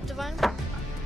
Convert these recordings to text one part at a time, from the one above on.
you, Divine?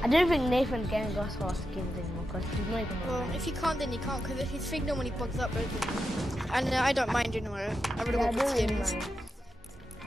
I don't think Nathan's getting Gus Fast skins anymore because he's not even Well, if you can't, then he can't, because if he's his thing normally pops up, doesn't? And uh, I don't mind anyway. I really Yeah, I want good don't really skins. mind.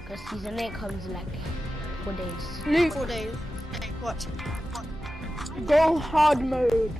Because season 8 comes like four days. Luke, Four days. What? go hard mode.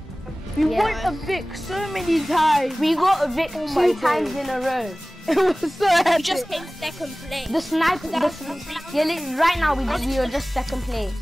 We Yeah. won a Vic so many times. We got a Vic Oh my two times in a row. It was so You epic. just came second place. The sniper, the, sn- yeah, li- right now we, we are just second place.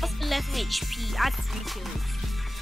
That's 11 HP. I had three kills.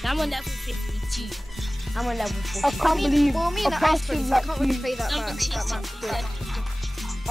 Now I'm on level 52. I'm on level I 40. can't believe Well, me a and the ice person friends, I can't really play that Number map. That map.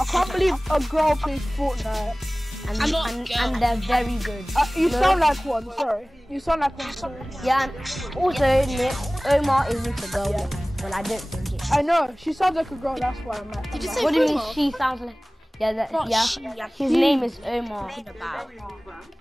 I can't believe a girl plays Fortnite. And, I'm not a and, girl. and they're very good. Uh, you No. sound like one. Sorry, you sound like one. Sorry. Yeah, and also Nick, Omar isn't a girl. name. Well, I don't think it. I know she sounds like a girl. That's why I'm like. Did you say What do you mean she sounds like? Yeah, that, Not yeah. she, I'm His name is Omar. talking about.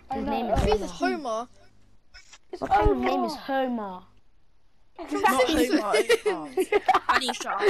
I His name is This is Homer. It's What kind of name is Homer? Not Homer. Funny shot.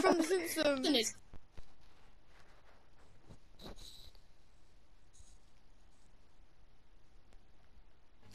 From The Simpsons.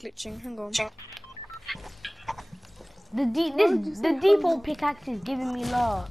Glitching, hang on. The de- this the default pickaxe is giving me luck.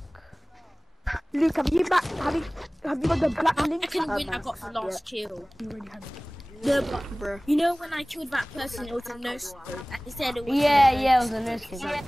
Luke, have you back? Have you have you got the Black Knight? I link? can oh, win. I got the last kill. You already have it. No, but Bro. you know when I killed that person, it was a no scope, and said it was. Yeah, yeah, it was a no scope.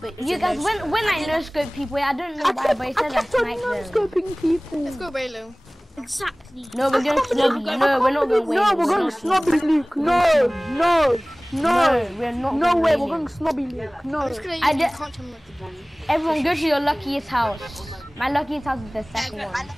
But you guys, when when I no scope people, I don't know I why, kept, but it I says I kept on sniped no scoping people. Let's go, Bailu. Exactly. No, we're going to snobby. No, we're not going No, we're going snobby Luke. No, no, no, No, we're not. no going way. We're waving. going snobby Luke. No. I'm just gonna use I you ju- can't tell me what to. Everyone, go to your luckiest house. My luckiest house is the second one.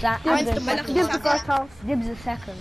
So I'm Mine's the second. Dib's the first house. Dib's the second.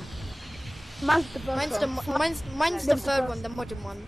Mine's the first Mine's the mine's mine's the third one, the modern one.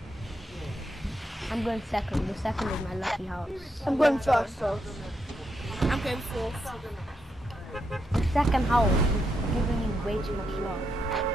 I'm going second. The second is my lucky house. I'm going first. So. I'm going fourth. The second house is giving you way too much luck.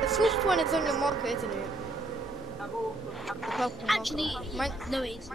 The fourth one is on your marker, isn't it? The purple. Actually, Mine, no, it's.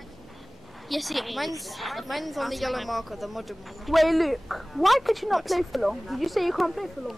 Yes, it is. mine's mine's on the yellow marker, the modern one. Wait, Luke. Why could you not play for long? Did you say you can't play for long?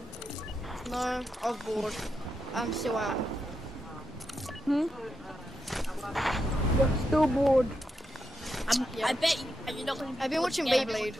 No, I was bored. I'm still out. Hmm. You're still bored. I'm, I bet you, you're not going to. I've been watching Beyblade.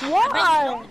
Why?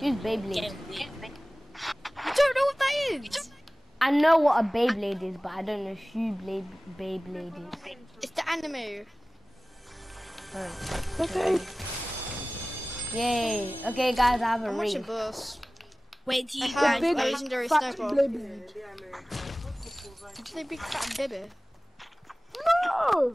Use Beyblade. You don't know what that is? I know what a Beyblade is, but I don't know who Blade Beyblade is. It's the anime. Oh. Okay. Yay. Okay, guys, I have a I'm ring. watching Burst. Wait, do I you have guys. big a legendary Fat sniper. Beyblade. Did you say big fat baby? No.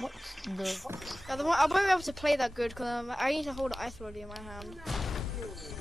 What's the... Yeah, the one, I won't be able to play that good because um, I need to hold an ice lolly in my hand.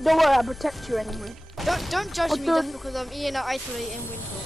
Don't worry, I protect you anyway. Don't don't judge What me just because I'm eating an ice lolly in winter.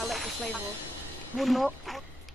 I like the flavor. Or not.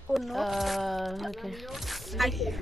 Or not. Uh, okay. I,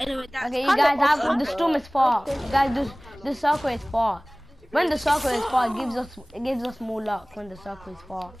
anyway, that's. Okay, you guys have... The storm is far. You guys, the, the circle is far. When the circle is far, it gives us it gives us more luck when the circle is far.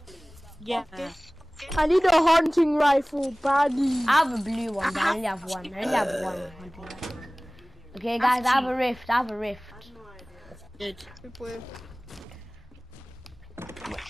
Yeah. I need a hunting rifle badly. I have a blue one, but I only have one. I only have one. hunting rifle. Okay, guys, I have a rift. I have a rift. Good. Good boy.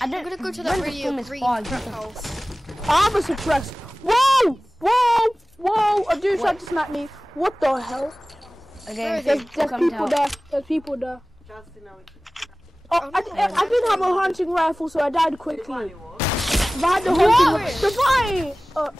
I don't. I'm gonna go to that the really storm green far, it trap gives us house. I'm a suppress. Whoa! Whoa! Whoa! A dude tried to smack me. What the hell? Okay, There's, there's people there. There's people there. Oh, I, I, I did have a hunting rifle, so I died quickly. If I had the hunting Divine! Uh,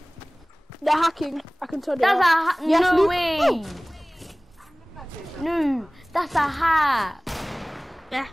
they're hacking. I can tell they That's a are. ha- Yes, no Luke. way. Oh. No, that's a hack. Yeah.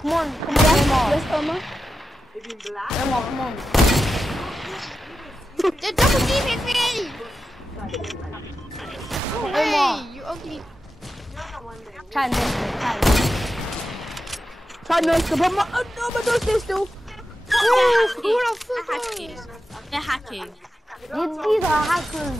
Come on, come on, Omar. Yes, Emma. Omar, come on. They're double teaming me! Omar. Hey, you ugly. Try miss it. Try it. Try no escape. I'm oh, no, but don't stay still. They're hacking. They're hacking. These, these are hackers.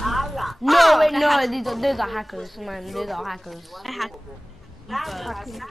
No, wait, no, these are, those are hackers, man. Those are hackers. They're hacking.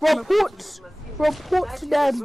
Report. Report them.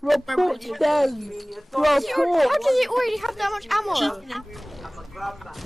Report them. report. How do Report. they already have that much ammo?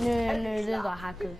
No, no, no, those are hackers.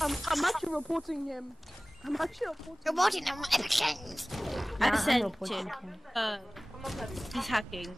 I'm, I'm actually reporting him. I'm actually reporting. Reporting on elections. I Nah, I'm sent reporting him. him. Uh, he's hacking.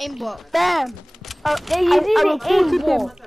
Aimbot. Damn. Hey, oh, I, he's I using reported him. aimbot.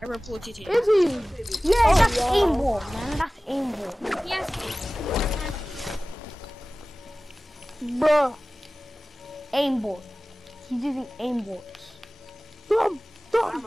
I reported him. Is he? Yeah, Oh, that's wow. aimbot, man. That's aimbot. Yes. Bruh. Aimbot. He's using aimbot. Dumb. Dumb.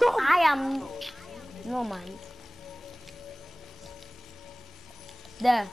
Dumb. I am. No mind. There.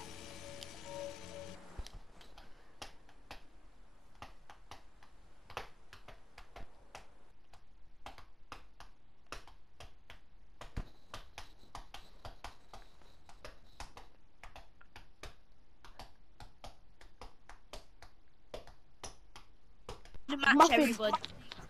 Muffin.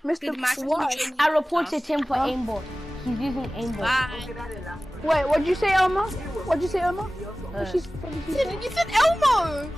Mr. Good match. Why? I reported him for aimbot. He's using aimbot. Bye. Wait, what'd you say, Elma? What'd you say, Elma? Uh, What she, what did she say? You said Elmo.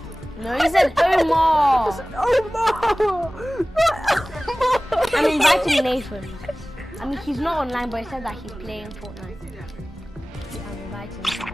no, he said Omar. Elmo! I'm inviting Nathan. I mean, he's not online, but he said that he's playing Fortnite. I'm inviting him.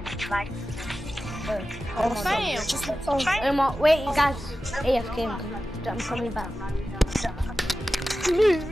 Uh, Omar. Bam. Omar, wait, guys. AFK, I'm coming back. Luke,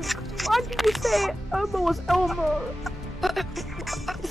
why did you say Elmo was Elmo?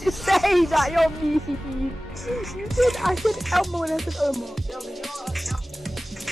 You say that you're mean. You said I said Elmo and I said Elmo.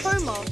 Homer.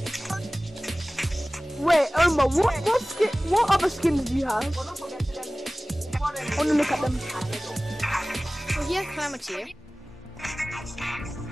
Wait, Elmo, what what skin, what other skins do you have? I wanna look at them. Well, he has calamity.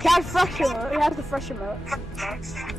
He has fresh emote. He has the fresh emote.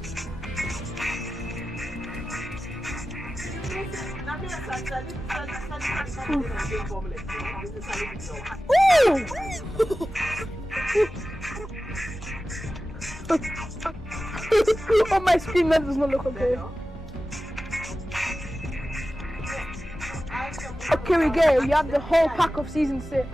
On oh, my screen, that does not look okay. Okay, we go. You have the whole pack of season six.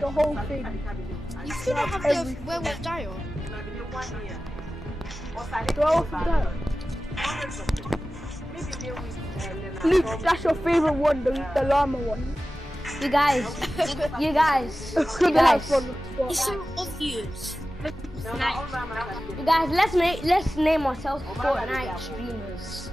The whole thing. You still don't have the werewolf dial. Do I offer that? Luke, that's your favorite one, the, the llama one. You guys, you guys, you guys, one. It's so obvious. you guys. Let's make let's name ourselves Fortnite streamers.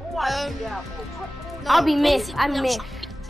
Um, no. I'll be Myth. I'm Myth.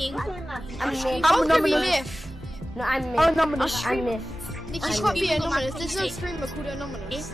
I'm Myth. I'm can we nominated. myth? No, I'm Oh, Myth. I'm Myth. Nick, you I'm can't be anonymous. There's no streamer called anonymous.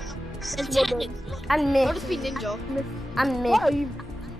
And technically, I'm I'll just be ninja. I'm What are you?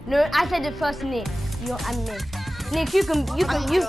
No, I said the first Nick. You're I'm Myth. Nick, you can you can you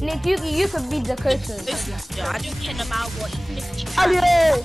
Nick you you could be Dakotas. listen, I don't care about what even if it's trash. Allier!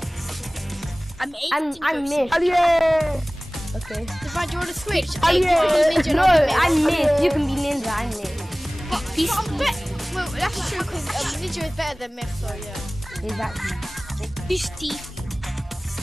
I'm I'm 18 I'm Joseph. Myth. Allier! Okay. Divine, do you want to switch? Hey, yeah. you can be ninja, No, not. I'm Myth. You can be Ninja. I'm Myth. But, but I'm bet. Well, that's true because um, ninja is better than myth, so yeah. Exactly. Who's Steve?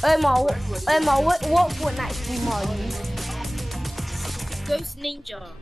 Omar, what, Omar, what what Fortnite streamer are you? Ghost Ninja.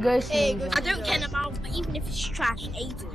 Ghost Hey, Ninja. Ghost I don't care about but even if it's trash, Aiden.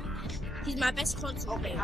He's my best console player.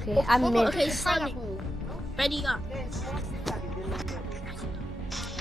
Okay, I'm What Myth. Okay, Sonic. Ready up.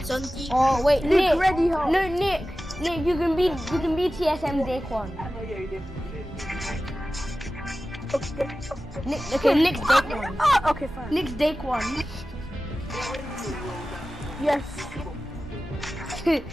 Sundeep. Oh wait, Nick, Nick. ready, huh? No, Nick. Nick, you can be you can be TSM Daquan. Okay. Nick, okay, Nick's Daquan. Ah, okay, fine. Nick's Daquan. Yes.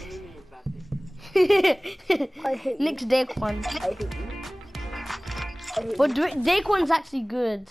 I. Nick's Daquan. I hate you. But Daquan's actually good.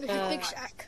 Big Shaq.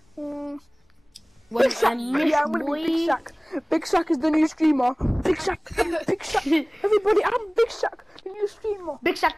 Big Shaq. and Miss Yeah, I'm gonna be Big Shaq. Big Shaq is the new streamer. Big Shaq. Big Shaq. Everybody, I'm Big Shaq, the new streamer. Big Shaq.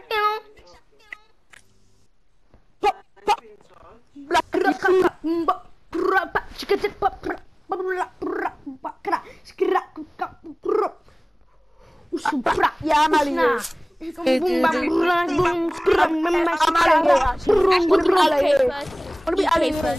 Pop, pop. Black, Yeah, I'm out of here. I'm out of here. actually. I'm gonna be out of here. I'm gonna be out of here.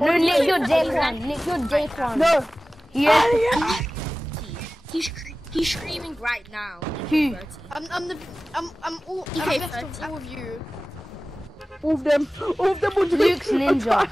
No, Nick, you're Daquan. Nick, you're Daquan. No. Yeah. He's he's screaming right now. Who? I'm, I'm the, I'm, I'm all, I'm Okay, best of first. all of you. All of them. All of them will do Luke's Ninja.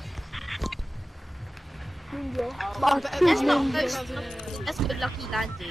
Ninja. I'm better That's than not you. good. That's good lucky landing.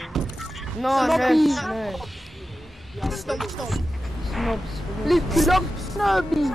No, no, Sloppy. no. Stomp, stomp. snobs. Luke, you love Snobby.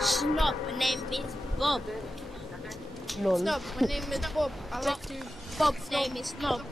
Snob, my name is Bob. Lol. No, my name is Bob. I like to. Bob's name is Snob.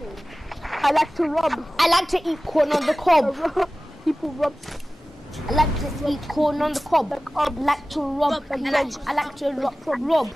I like to rub. I like to eat corn on the cob. People rub. I like to eat corn on the cob. I like to rub. Rub, I like, I like to rub. rub.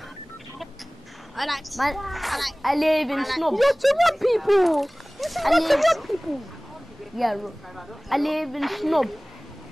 I like to, Man, I like I live in snobs. You're to rub people. You say I not to live- rub people. Yeah, rub. I live in snob.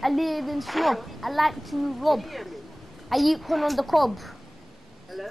I live in snob. I like to rub. I eat corn on the cob. Hello?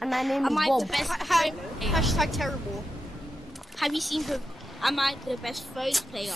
And my name is Am I Bob. the best Ha- phone? Hashtag terrible. Have you seen the? Am I the best phone player?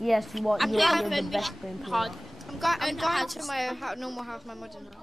Yes, you are. I You're, play you're the best which friend. hard. I'm, go- I'm going how to to- my ha- normal house, my modern house.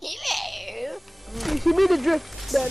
Hello. You made a drift then.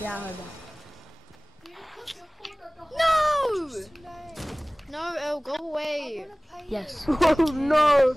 Yeah, I heard that. No! No, El, go away. Yes. Oh no.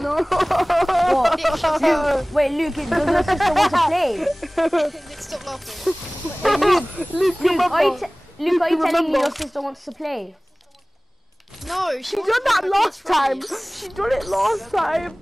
No. What? Luke, wait, Luke, does your sister want to play? Stop laughing. Luke, Luke, are you, remember. t- Luke, are you telling me your sister wants to play? No, she She done that last best friend. time. She done it last time.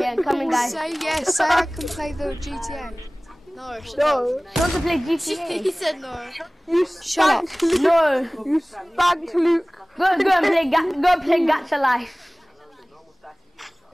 Yeah, I'm coming, guys. Say yes, say I can play the GTA. No, shut. No. You want to play He GTA? said no. You spanked Luke. no. You spanked Luke. Go, go and play, ga- go and play Gacha Life.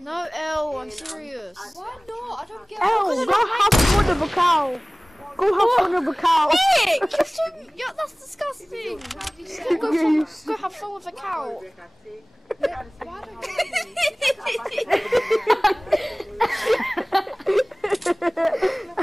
No, El, I'm serious. Why not? I don't get Elle, go have fun with a cow. Go have fun with a cow. Nick, you're so, yeah, that's disgusting. You go, Yeah, fun, you go have fun with a cow.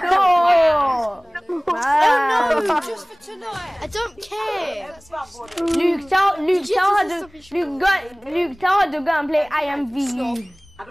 No. Oh no, just for tonight. I don't care. Luke, tell Luke, you tell her to Luke, go, Luke, tell her to go and play IMVU.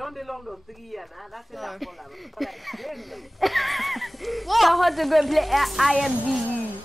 Tell her to go and play I- IMVU.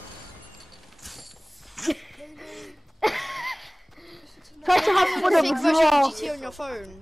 Try to have fun with Fake version of GTA on your phone.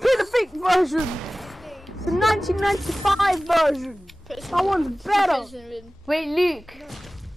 Play the fake version. The 1995 version. That one's better. Wait, Luke,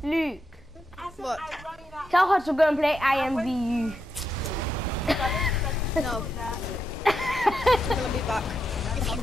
Luke, What? tell her to go and play IMVU. No. I'm gonna be back.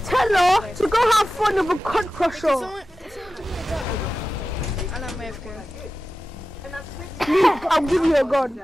Tell her to go have fun with a cunt crusher. someone, if someone give me a gun, and I'm AFK. Luke, I'll give you a gun.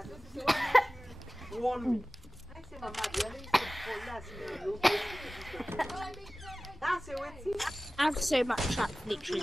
I have so much trap, literally.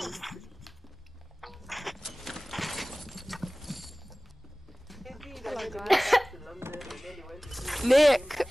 Nick,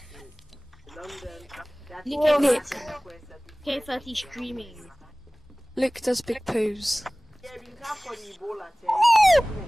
Nick Nick. K30 streaming. Luke does big poos.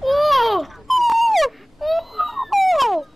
Oh! Oh!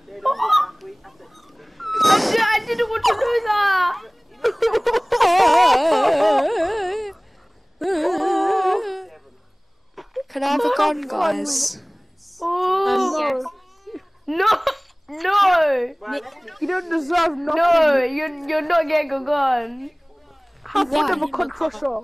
I di- I didn't want to do that. Can I have a gun, guys? Oh! Um, no! No! You don't deserve nothing. No! You're, you're not getting a gun. Have fun of a cunt crusher.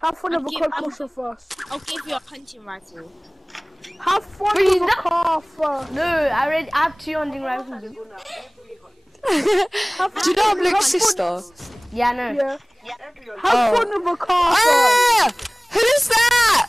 Have fun with a give- cunt I'm- crusher first. I'll give you a hunting rifle. Have fun Wait, with a that- car first. No, I already I have two hunting rifles. Do you know I'm Luke's sister? Yeah, I know. Yeah. Have Oh. fun with a car first. Ah! Who is that?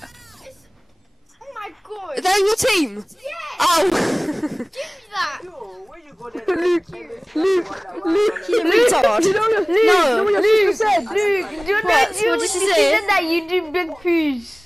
Oh! They're your team? Oh! Give me that! Luke, Luke, Luke, you retard. you know, your, Luke, you know what your Luke, said? Luke, do you know What? you, What did you say? said that you do big poos.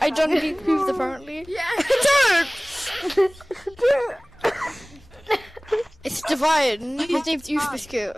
I don't need proof apparently. Yeah. Don't. It's divine. His name's Oof Biscuit.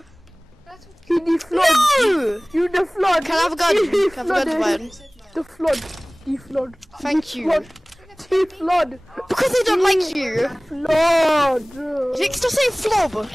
The flood. No! You the flood. Can I have a gun? Can I have a gun? The flood. The flood. Thank The you. Flood. The flood. Because they don't like you. Flood. Nick, stop saying flob.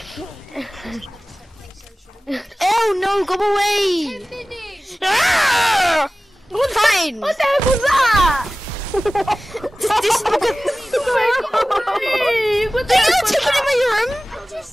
oh no, go away. Ah! Fine. What the heck was that? This, this is because. Luke, what the Are you was taking in my room?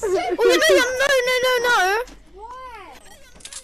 Oh, you know, you're, no, no, no, no. No,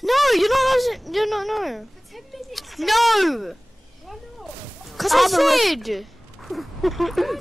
you're not. allowed to- You're not. No. No. Cause I said.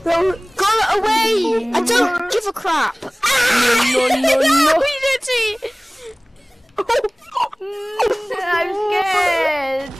Don't. Go away! I don't give a crap. No, no, no, no. you dirty. I'm scared.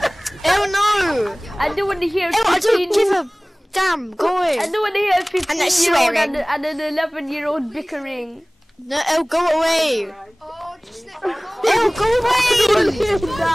Oh no! I don't want to hear Oh, I don't give a damn. Go away. I don't want to hear a 15 I'm not year old and, and an 11 year old bickering. No, oh, go away. Oh, just let me go. Oh, oh, go away.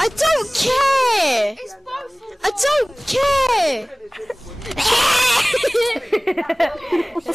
I don't care. It's both of I don't care.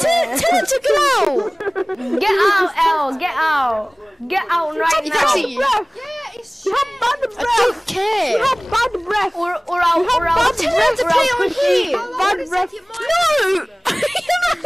tell, tell her to go. Get out, L. Get out. Get out right You now. can't see. Breath. Yeah, it's You have bad breath! I breath. don't care. You have bad breath. Or, or I'll, or I'll, I'll tell her to play on you. here. Bad breath. No! You're not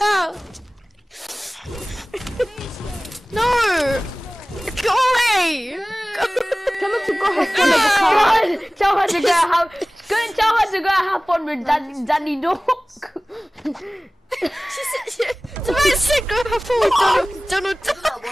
allowed. no! Go away! Tell her to go have fun with the Tell car. her, tell her to go have, go and tell her to go have fun with Danny, Danny Dog. She said, she, the man said go have fun with Donald, Donald Duck.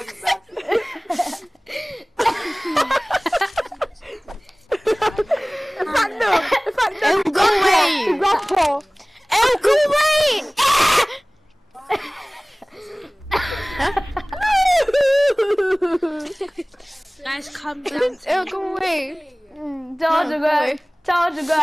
In fact, no. In fact, no. Oh, go away! Grandpa. Oh, go away! Guys, calm down. Oh, go away! Tell her to go, tell her to go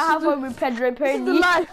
have fun with Pedro The Pony. life.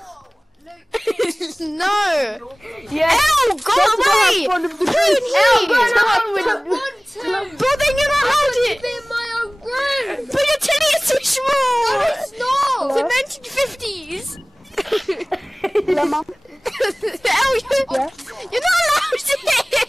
no! Yeah. Ow, go away! Fun with the Put tree. it L, here! go fun with, But then you're not allowed be it! in my own room. But your teddy is too small! It's not. The 1950s! Yeah, mum. Ow, you, Yeah. you're not allowed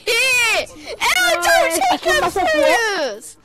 it! Ow, No, don't take myself serious!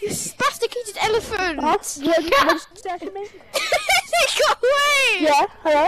You spasticated elephant! Huh? Yeah, you want to say to me? Go away! Yeah, hello?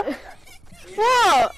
What?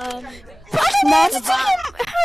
Um, But I don't want to take him her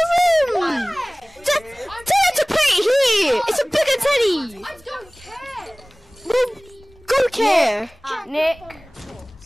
room! Tell tell her to play it here! It's a bigger teddy! I don't care. Well, go care! Nick,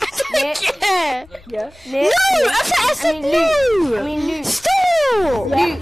I don't Nick. care! Yeah. Nick, No! I said, I said I mean, Luke. I mean, Luke. Stop! Luke,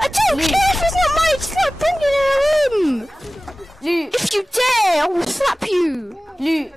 I don't Luke. care if it's not mine! It's not bringing it in her room! Luke, If you dare, I will slap you! Luke,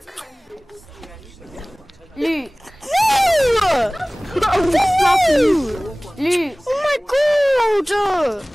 Luke, No! No! Luke. Oh my god!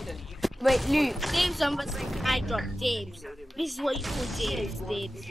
Wait, Luke. Dave's on but like I dropped Dave's. This is what you call Dave's. Dave's.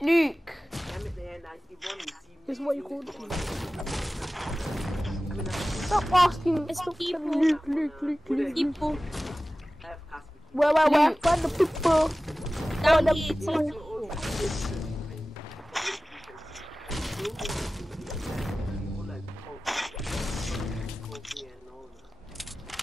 Luke. This is what you call it. Stop asking. It's Stop people. saying Luke, Luke, Luke, Luke. People Where, where, where? Luke. Where the people? down the here. People.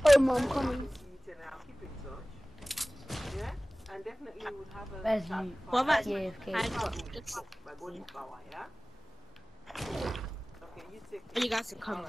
Oh, mom, coming. Where's Luke? What about Yeah, I know. You guys are coming.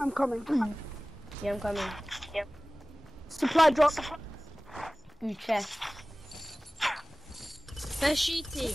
I'm coming. Yeah, I'm coming. Supply drop. Ooh, chest. They're shooting.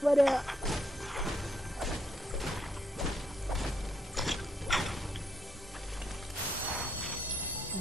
Where they at?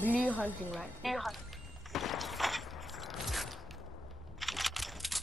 Blue hunting rifle.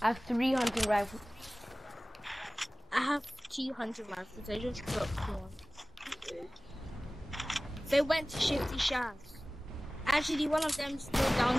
I have three hunting rifles. I have 200 rifles. I just dropped one. They went to Shifty Shafts. Actually, one of them's still down.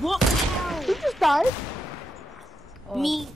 What the hell? Who just died? Oh, Me.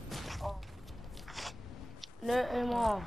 No more.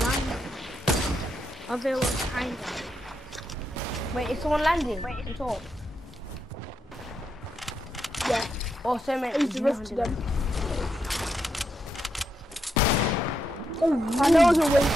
One. Of it was kinda. Wait, is someone landing? Wait, it's all. Yeah. Oh, so many. To blue them. Oh, I know a waste.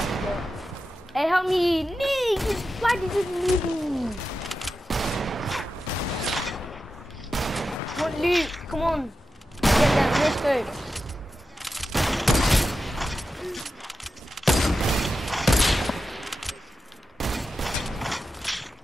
Hey, help me! Nick! Why did you leave me? Come on, Luke! Come on! Get them, let's go!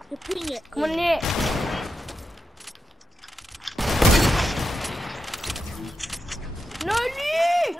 You're putting it. Come on, Nick. No, Nick!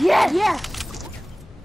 Yes! Yes!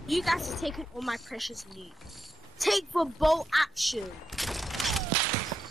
You guys have taken all my precious loot. Take for bold action.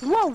Whoa!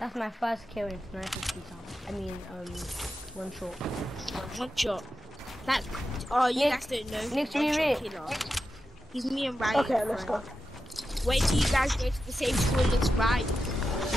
That's my first kill in sniper shooter. I mean, um, one shot. One shot. That. Oh, you Nick, guys don't know. Nick, One we shot rate. killer. He's me and Ryan. Okay, let's go. Wait till you guys go to the same school as Ryan.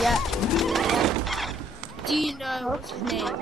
Yeah. Do you know what's his name?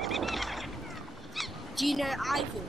Do you know Ivan?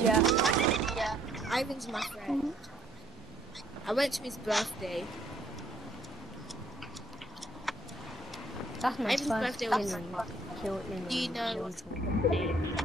Yeah. Ivan's my friend. I went to his birthday. That's my Ivan's first birthday was- in, kill in Do you um, know kill what's talk. his name?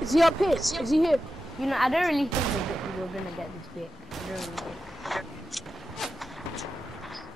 Is he up here? Is he here? You know, I don't really think we're, we're gonna get this big. I don't really think.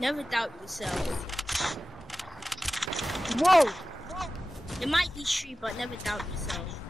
never doubt yourself. Whoa. It might be true, but never doubt yourself.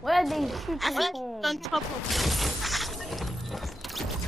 Where are they shooting I think he's on top of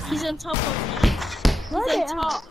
you. He's on top of you. Where they on top.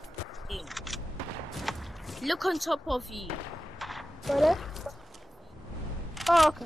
Look on top of you. Where? Oh, okay.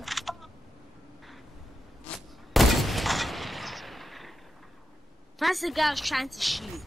That's the guy trying to shoot.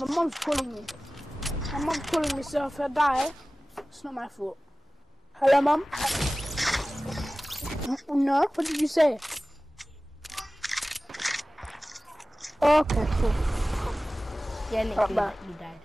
My mom's calling me. My mom's calling me, so if I die, it's not my fault. Hello, mom? No? What did you say? Okay, cool. Yeah, Nick, Not you, bad. you died.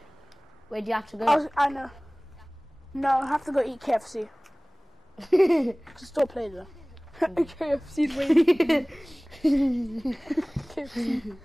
Where do you have to go? I, was, I know. No, I have to go eat KFC. Still play though. KFC waiting. KFC.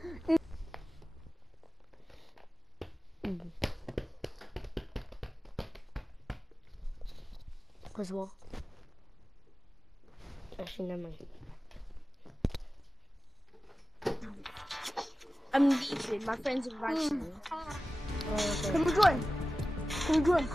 As well. Actually, never mind. I'm leaving. My friends invited me. Can we join? Can we join?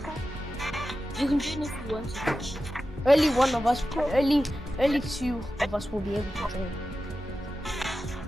You can join if you want to. Only one of us, only, only two of us will be able to join.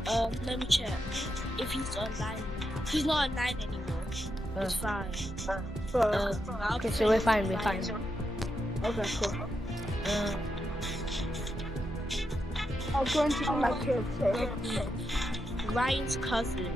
Um, let me check. If he's online. He's not online anymore. It's fine. Uh, I'll Okay, so we're fine, we're fine. okay, cool. Um, I'll join to eat my KFC. Ryan's cousin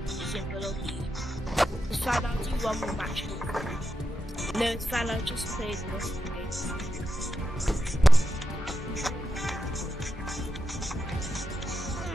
Willoughby. It's fine, I'll do one more match. No, it's fine, I'll just play the rest of the game.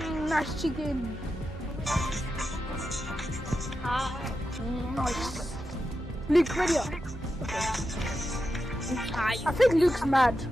Mm, nice chicken. Hi. Nice. Luke, ready up. I'm tired. I think Luke's mad.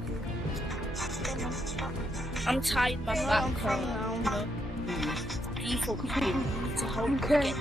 I'm tired, my back hurt. Default people to help Okay.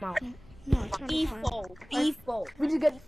get default. Default. We just get.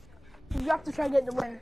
We have to try and get the win.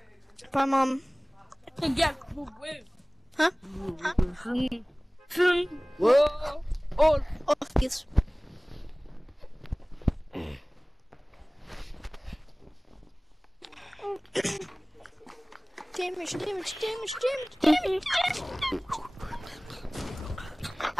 Bye, mum. To get the win. Huh? Huh? Whoa. Oh, yes. Damage, damage, damage, damage, damage.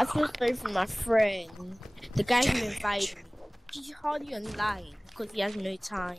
I feel sorry for my friend. The guy who invited me. He's hardly online because he has no time.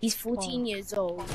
He's 14 years old.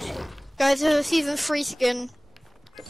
Guys, there's a season three skin. It's,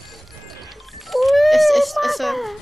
it's, it's a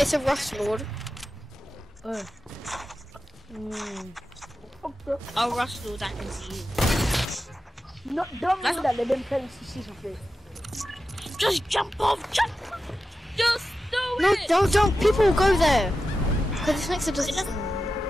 it's a rust lord. Uh. Mm. Oh, Russell, that can see you. No, don't know that they've been playing since season three. Just jump off, jump off. Just do No, it. don't, don't. People will go there. Because this makes it just.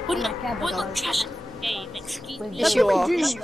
We're not, Yeah, we're but not I- trashing the game. Excuse me. Yes, That's you what are. we do.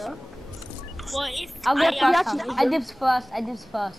Well, if I'll I, go first. actually- I dibs first. I dibs first.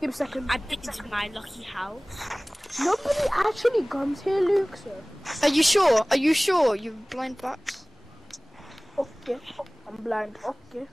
Give a second. I did it my lucky house. Nobody actually comes here, Luke, sir. Are you sure? Are you sure? You blind bats. Okay. I'm blind. Okay.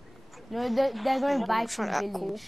No, they're, they're going Viking trying to act village. cool.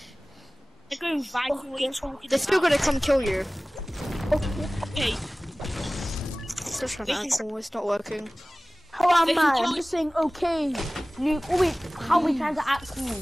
They're going Viking. What are you They're still gonna come kill you. Okay. Okay, Still trying to act. It's not working. How am They I? I'm just saying okay. Luke, oh wait, how are we trying to act cool?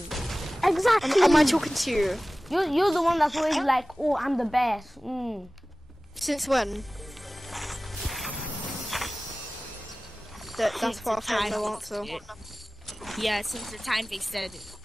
Exactly. Am, am I talking to you? You're, you're the one that's always like, oh, I'm the best. Mm. Since when? That, that's what I've had no answer. Yeah, since the time they said it.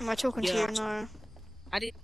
Am I talking Yeah. to you? No. I didn't.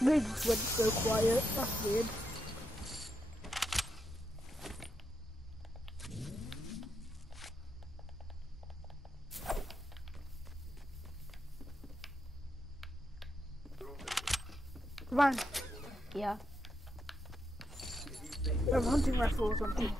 They just went so quiet. That's weird. Ryan, Yeah. A hunting rifle or something.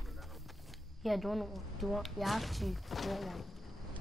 Yeah, do you want do you want you have to. Do you want one?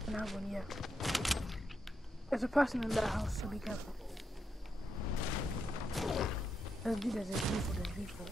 I have one yet. There's a person in that house, so be careful. There's dude, there's a lethal, there's lethal.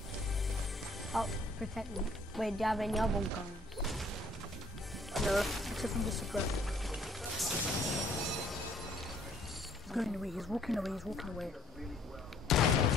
Oh, protect me. Wait, do you have any other guns? No, except from the suppressed. He's going away, he's walking away, he's walking away.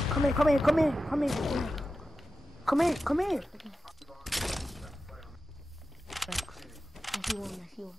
Come here, come here, come here, come here, come here. Come here, come here. I see one, I see one.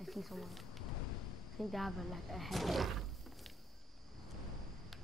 I see someone. I think they have a, like a head.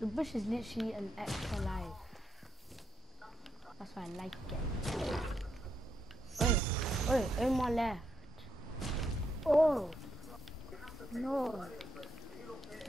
The bush is literally an extra life. That's why I like it. Oh, oh, on my left. Oh. No.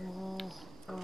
Oh, uh,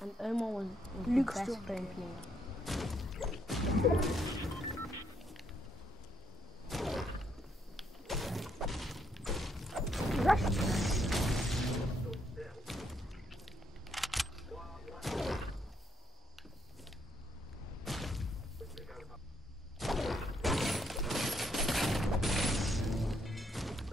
and Omar was, was the best still player.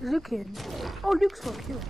Luke in. Oh, Luke's got killed.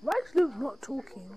Why is Luke talking?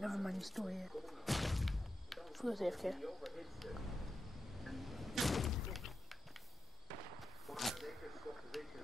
Never mind, he's still here. Full AFK.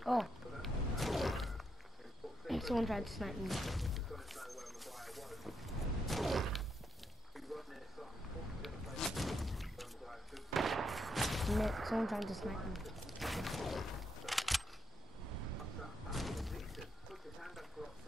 Oh. Someone tried to snipe me. Someone tried to snipe me.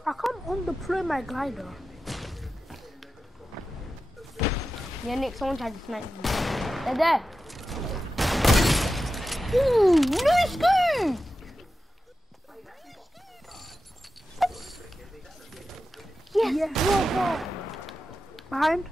I can't undeploy my glider. Yeah, Nick, someone tried to snipe me. They're there. Ooh, nice go! Yes, Yeah. go, go. Behind?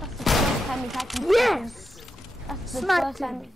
That's the first time it's actually Yes! That's the first time.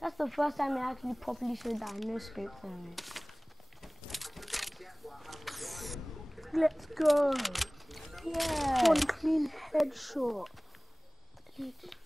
That's the first time it actually properly showed that I know script on it. Let's go. Yeah. One clean headshot.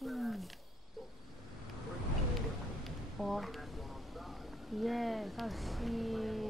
Mm. Oh. Yes, I see.